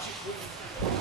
すいません。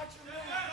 watching.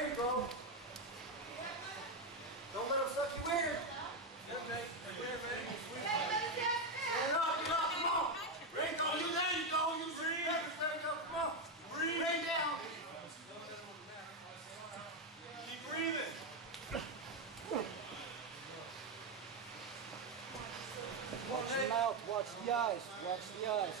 watch the ice, watch the ice.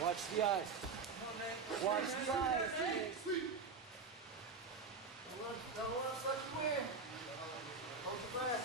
Watch the ice. Watch the ice. Don't let us let you win. Hold the glass.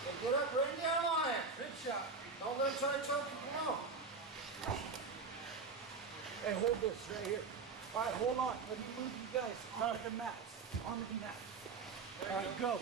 Hey, get up, bring down on him. Good shot. Don't let him try to choke you. Come. Hey, hold this right here. All right, hold on. Let me move you guys onto the mats. Onto the mats. All right, go.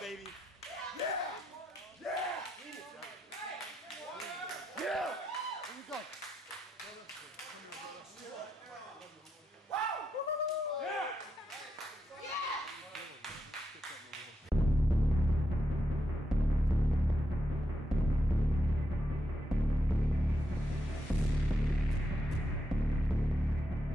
baby. Yeah.